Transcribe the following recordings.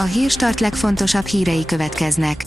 A hírstart legfontosabb hírei következnek.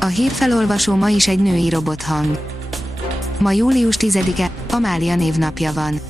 A hírfelolvasó ma is egy női robothang. Ma július 10-e, Amália névnapja van.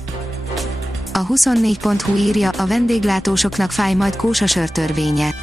A 24.hu írja, a vendéglátósoknak fáj majd kósa sörtörvénye.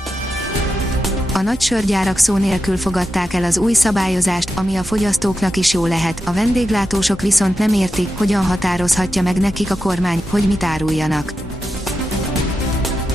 A nagy sörgyárak szó nélkül fogadták el az új szabályozást, ami a fogyasztóknak is jó lehet, a vendéglátósok viszont nem értik, hogyan határozhatja meg nekik a kormány, hogy mit áruljanak.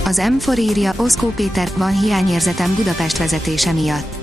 Az M4 írja, Oszkó Péter, van hiányérzetem Budapest vezetése miatt.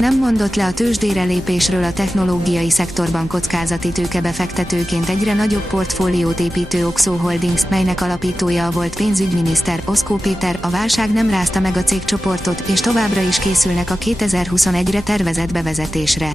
Nem mondott le a tőzsdére lépésről a technológiai szektorban kockázati tőkebefektetőként egyre nagyobb portfóliót építő Oxo Holdings, melynek alapítója volt pénzügyminiszter Oszkó Péter, a válság nem rázta meg a cégcsoportot, és továbbra is készülnek a 2021-re tervezett bevezetésre.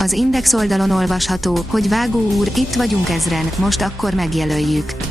Az Index oldalon olvasható, hogy Vágó úr, itt vagyunk ezren, most akkor megjelöljük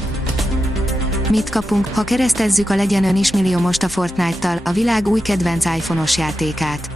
Mit kapunk, ha keresztezzük a legyen ön is millió most a Fortnite-tal, a világ új kedvenc iPhone-os játékát.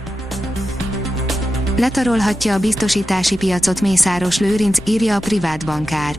Letarolhatja a biztosítási piacot Mészáros Lőrinc, írja a privát bankár.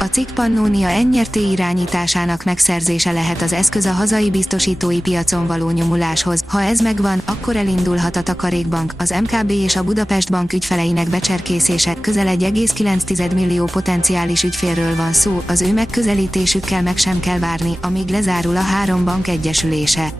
A cikk Pannonia ennyerté irányításának megszerzése lehet az eszköz a hazai biztosítói piacon való nyomuláshoz. Ha ez megvan, akkor elindulhat a Takarékbank, az MKB és a Budapest Bank ügyfeleinek becserkészése. Közel 1,9 millió potenciális ügyfélről van szó, az ő megközelítésükkel meg sem kell várni, amíg lezárul a három bank egyesülése.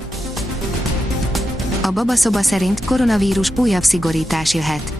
A babaszoba szerint koronavírus újabb szigorítás jöhet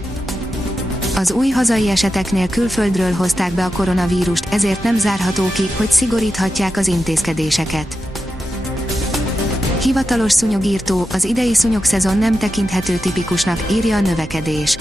az új hazai eseteknél külföldről hozták be a koronavírust, ezért nem zárható ki, hogy szigoríthatják az intézkedéseket. Hivatalos szúnyogírtó, az idei szúnyogszezon nem tekinthető tipikusnak, írja a növekedés.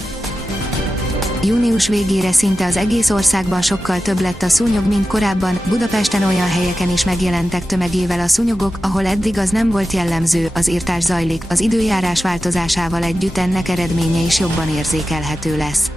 Június végére szinte az egész országban sokkal több lett a szúnyog, mint korábban, Budapesten olyan helyeken is megjelentek tömegével a szúnyogok, ahol eddig az nem volt jellemző, az írtás zajlik, az időjárás változásával együtt ennek eredménye is jobban érzékelhető lesz.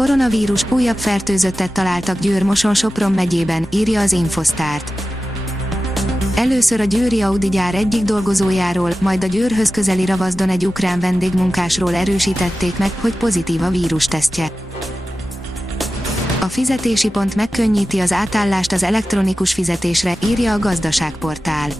Koronavírus újabb fertőzöttet találtak Győr-Moson-Sopron megyében, írja az Infosztárt. Először a Győri Audi gyár egyik dolgozójáról, majd a Győrhöz közeli Ravazdon egy ukrán vendégmunkásról erősítették meg, hogy pozitív a vírustesztje. A fizetési pont megkönnyíti az átállást az elektronikus fizetésre, írja a gazdaságportál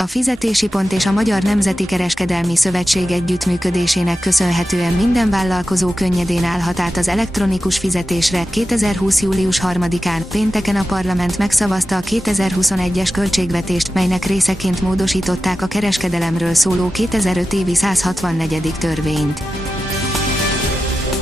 a Fizetési Pont és a Magyar Nemzeti Kereskedelmi Szövetség együttműködésének köszönhetően minden vállalkozó könnyedén állhat át az elektronikus fizetésre. 2020. július 3-án, pénteken a parlament megszavazta a 2021-es költségvetést, melynek részeként módosították a kereskedelemről szóló 2005 évi 164. törvényt.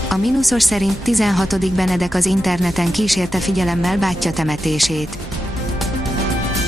A mínuszos szerint 16. Benedek az interneten kísérte figyelemmel bátyja temetését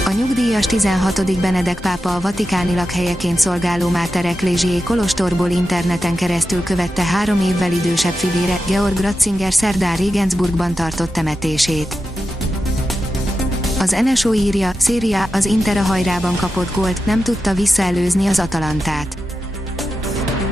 a nyugdíjas 16. Benedek pápa a vatikáni lakhelyeként szolgáló Máter Eklésié Kolostorból interneten keresztül követte három évvel idősebb fivére, Georg Ratzinger szerdán Regensburgban tartott temetését. Az NSO írja, Széria az Inter a hajrában kapott gólt, nem tudta visszaelőzni az Atalantát.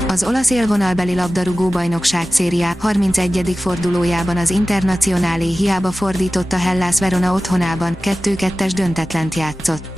Az olasz élvonalbeli labdarúgó bajnokság szériá 31. fordulójában az Internacionálé hiába fordította Hellas Verona otthonában, 2-2-es döntetlent játszott.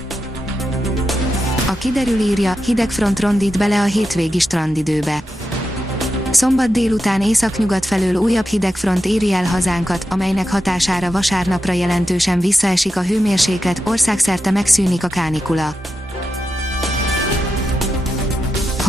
A kiderül írja, hideg front rondít bele a hétvégi strandidőbe. Szombat délután északnyugat felől újabb hidegfront éri el hazánkat, amelynek hatására vasárnapra jelentősen visszaesik a hőmérséklet, országszerte megszűnik a kánikula.